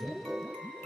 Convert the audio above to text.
Música